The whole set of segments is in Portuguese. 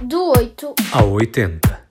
Do 8 ao 80.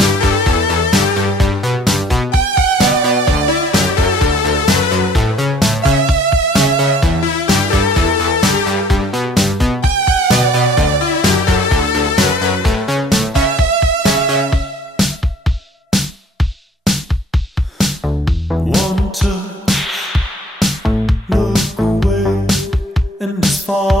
And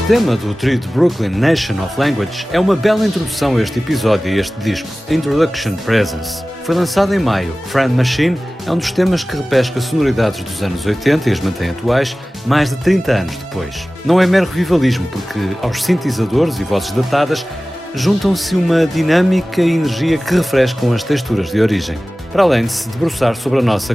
Este tema do trio de Brooklyn Nation of Language é uma bela introdução a este episódio e este disco, Introduction Presence. Foi lançado em maio. Friend Machine é um dos temas que repesca sonoridades dos anos 80 e as mantém atuais mais de 30 anos depois. Não é mero revivalismo, porque aos sintetizadores e vozes datadas juntam-se uma dinâmica e energia que refrescam as texturas de origem. Para além de se debruçar sobre a nossa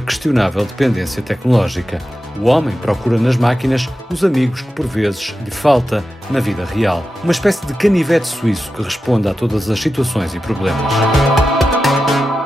questionável dependência tecnológica. O homem procura nas máquinas os amigos que por vezes lhe falta na vida real. Uma espécie de canivete suíço que responde a todas as situações e problemas.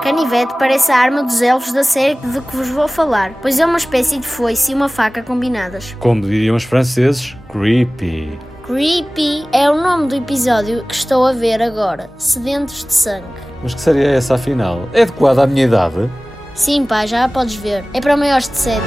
Canivete parece a arma dos elfos da série de que vos vou falar, pois é uma espécie de foice e uma faca combinadas. Como diriam os franceses, creepy. Creepy é o nome do episódio que estou a ver agora, Sedentos de Sangue. Mas que série é essa afinal? É adequada à minha idade? Sim, pá, já a podes ver. É para maiores de 7.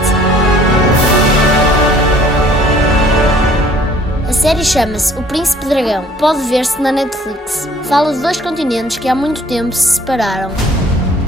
Série chama-se O Príncipe Dragão. Pode ver-se na Netflix. Fala de dois continentes que há muito tempo se separaram.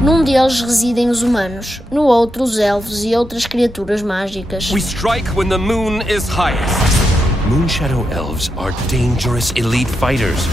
Num deles residem os humanos, no outro os elfos e outras criaturas mágicas. We strike when the moon is highest. Moonshadow elves are dangerous elite fighters.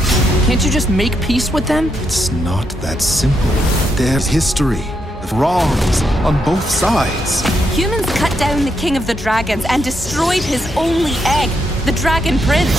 Can't you just make peace with them? It's not that simple. There's history, wrongs on both sides. Humans cut down the king of the dragons and destroyed his only egg, the dragon prince.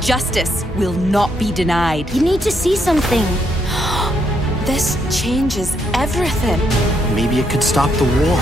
Justice will not be denied. You need to see something. This changes everything. Maybe it could stop the war.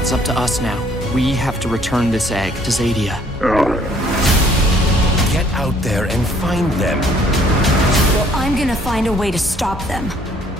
It's up to us now. We have to return this egg to Zadia. Get out there and find them. Well, I'm gonna find a way to stop them.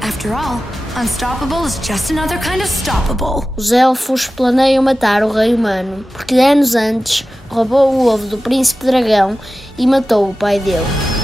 After all, unstoppable is just another kind of stoppable. Os elfos planeiam matar o rei humano, porque anos antes roubou o ovo do príncipe dragão e matou o pai dele.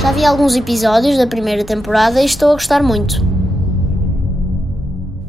Já vi alguns episódios da primeira temporada e estou a gostar muito.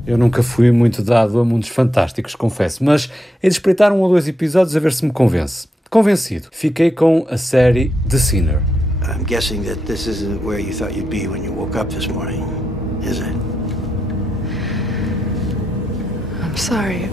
Eu nunca fui muito dado a mundos fantásticos, confesso, mas hei de espreitar um ou dois episódios a ver se me convence. Convencido, fiquei com a série The Sinner. I'm guessing that this isn't where you thought you'd be when you woke up this morning, is it? I'm sorry.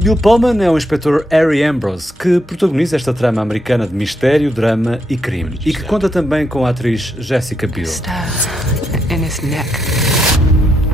Bill Pullman é o inspetor Harry Ambrose, que protagoniza esta trama americana de mistério, drama e crime, e que conta também com a atriz Jessica Biel. Stabbed in his neck.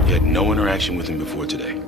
You had no interaction with him before today.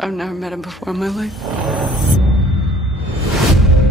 I've never met him before in my life.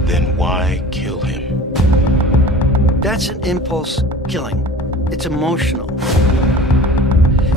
Then why kill him? That's an impulse killing. It's emotional.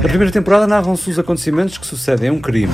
Na primeira temporada narram-se os acontecimentos que sucedem a um crime.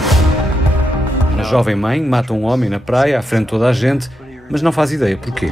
Jovem mãe mata um homem na praia à frente de toda a gente, mas não faz ideia porquê.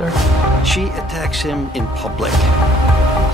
She attacks him in public.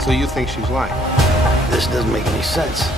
So you think she's lying? This doesn't make any sense.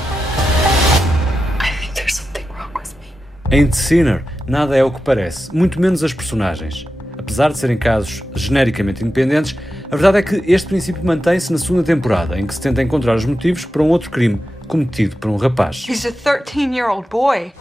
I think there's something wrong with me. Em The Sinner, nada é o que parece, muito menos as personagens. Apesar apesar de serem casos genericamente independentes, a verdade é que este princípio mantém-se na segunda temporada, em que se tenta encontrar os motivos para um outro crime cometido por um rapaz. He's a 13 year old boy.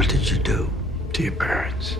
What did you do to your parents?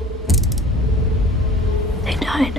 They died.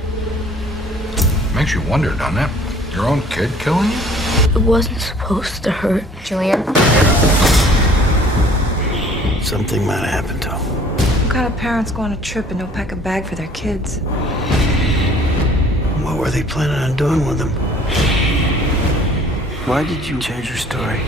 Makes you wonder, doesn't it? Your own kid killing you? It wasn't supposed to hurt. Julian? Something might have happened to him. What kind of parents go on a trip and don't pack a bag for their kids? What were they planning on doing with them? Why did you change your story?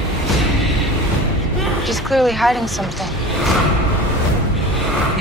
She's clearly hiding something.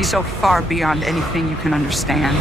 He's so far beyond anything you can understand.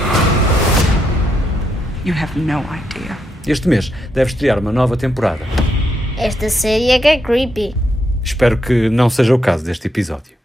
You have no idea. Este mês deve estrear uma nova temporada. Esta série é que é creepy. Espero que não seja o caso deste episódio.